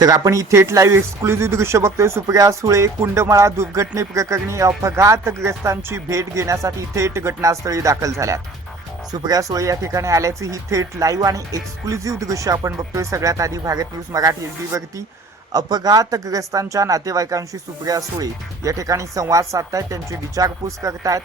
तर आपण ही थेट लाईव्ह एक्सक्लुझिव्ह दृश्य बघतोय. सुप्रिया सुळे कुंडमळा दुर्घटने प्रकरणी अपघातग्रस्तांची भेट घेण्यासाठी थेट घटनास्थळी दाखल झाल्यात. सुप्रिया सुळे या ठिकाणी आल्याची ही थेट लाईव्ह आणि एक्सक्लुझिव्ह दृश्य आपण बघतोय. सगळ्यात आधी भारत न्यूज मराठी एच वरती अपघातग्रस्तांच्या नातेवाईकांशी सुप्रिया सुळे या ठिकाणी संवाद साधतायत त्यांची विचारपूस करतायत.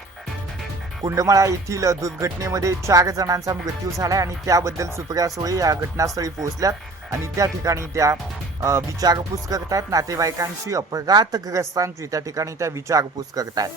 कुंडमाळा येथील दुर्घटनेमध्ये चार जणांचा मृत्यू झाला आणि त्याबद्दल सुप्रिया सुळे या घटनास्थळी पोहोचल्यात आणि त्या ठिकाणी त्या विचारपूस करतायत नातेवाईकांशी अपघातग्रस्तांची त्या ठिकाणी त्या विचारपूस करतायत.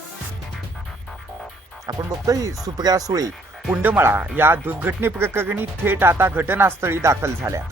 आपण बघतोय सुप्रिया सुळे कुंडमळा या दुर्घटनेप्रकरणी थेट आता घटनास्थळी दाखल झाल्या.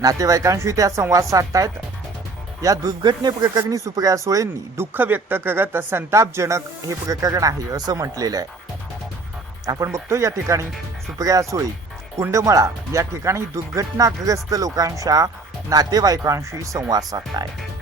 नातेवाईकांशी त्या संवाद साधतायत. या दुर्घटनेप्रकरणी सुप्रिया सुळेंनी दुःख व्यक्त करत संतापजनक हे प्रकरण आहे असं म्हटलेलं आहे. आपण बघतो या ठिकाणी सुप्रिया सुळे कुंडमळा या ठिकाणी दुर्घटनाग्रस्त लोकांच्या नातेवाईकांशी संवाद साधतायत.